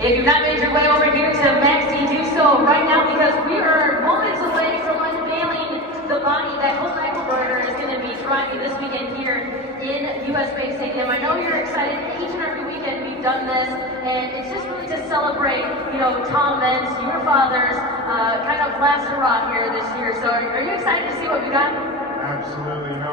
If you've not made your way over here to Max-D, do so right now because we are moments away from unveiling the body that Colt Eichelberger is going to be driving this weekend here in US Bank Stadium. I know you're excited. Each and every weekend we've done this, and it's just really to celebrate, you know, Tom Meents, your father's uh, kind of last hurrah here this year. So are, you excited to see what we got? Absolutely. You know,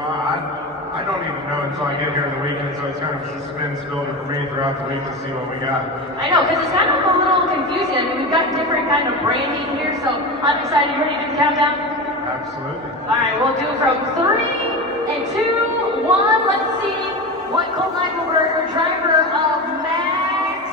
I, I don't even know until I get here on the weekend, so it's kind of suspense building for me throughout the week to see what we got. I know, because it's kind of a little confusing. I mean, we've got different kind of branding here, so I'm excited. You ready to do the countdown? Absolutely. All right, we'll do from three and two, one. Let's see what Colt Eichelberger, driver of Max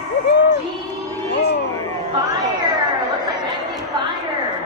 T's Fire. Looks like Max Fire.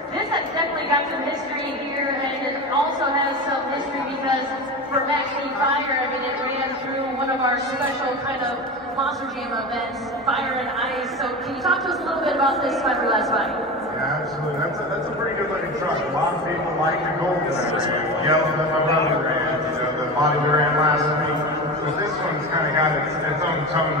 This has definitely got some history here, and it also has some history because for Max-D Fire. I mean, it ran through one of our special kind of Monster Jam events, Fire and Ice. So can you talk to us a little bit about this fiberglass body? Yeah, absolutely. That's a, that's a pretty good looking truck. A lot of people like the gold that I ran. Yellow that my brother ran. You know, the body ran last week. But this one's kind of got its, its own tone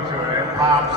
to it. It pops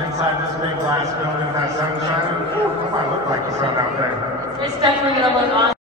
inside this big glass building that sun shining. It might look like the sun out there. It's definitely going to look awesome.